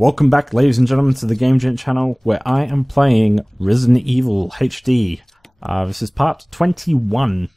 Welcome back, ladies and gentlemen, to the Game Gent channel, where I am playing Resident Evil HD. Uh, this is part 21,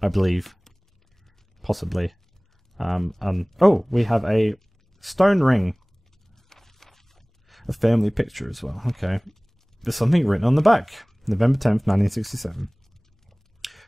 I believe. Possibly. Um, um, oh, we have a stone ring. A family picture as well. Okay. There's something written on the back. November 10th, 1967.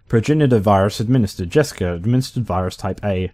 Progenitor virus administered. Jessica administered virus type A.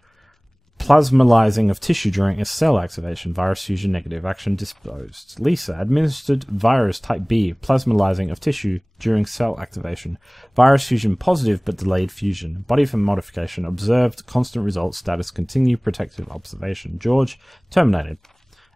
Plasmalizing of tissue during a cell activation. Virus fusion negative. Action disposed. Lisa administered virus type B. Plasmalizing of tissue during cell activation. Virus fusion positive but delayed fusion. Body for modification. Observed constant results. Status continue. Protective observation. George terminated.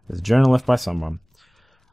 There's a journal left by someone.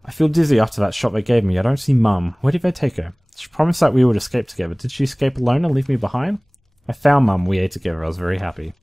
I feel dizzy after that shot they gave me. I don't see Mum. Where did they take her? She promised that we would escape together. Did she escape alone and leave me behind? I found Mum. We ate together. I was very happy.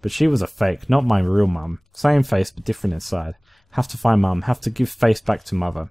But she was a fake, not my real mum. Same face, but different inside. Have to find mum. Have to give face back to mother.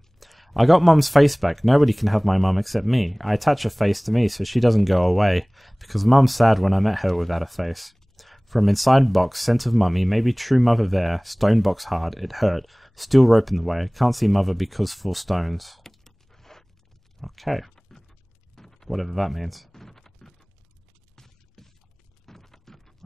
I got mum's face back. Nobody can have my mum except me. I attach a face to me so she doesn't go away. Because mum's sad when I met her without a face. From inside box, scent of mummy, maybe true mother there. Stone box hard. It hurt. Steel rope in the way. Can't see mother because full stones. Okay. Whatever that means.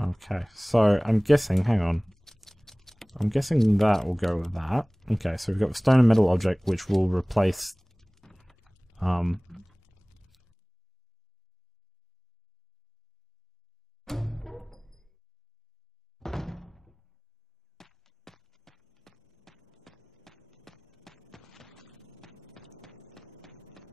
Okay, so I'm guessing, hang on. I'm guessing that will go with that. Okay, so we've got the stone and metal object, which will replace um,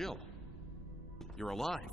Jill, you're alive.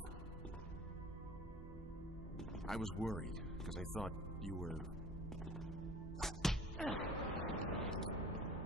I was worried, because I thought you were.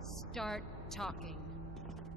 Start talking.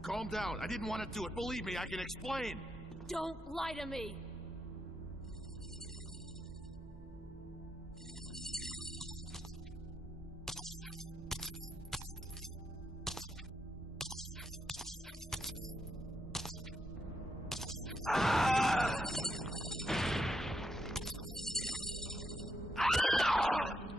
Calm down. I didn't want to do it. Believe me, I can explain. Don't lie to me!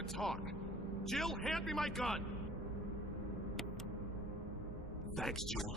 To talk. Jill, hand me my gun. Thanks, Jill.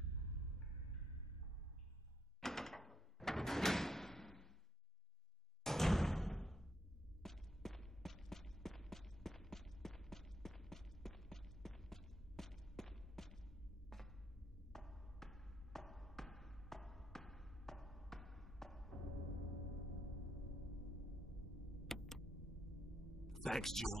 Thanks, Jill.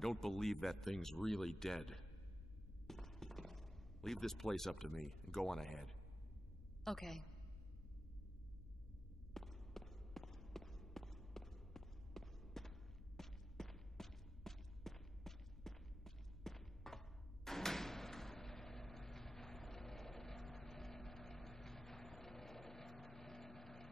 I don't believe that thing's really dead. Leave this place up to me and go on ahead. Okay.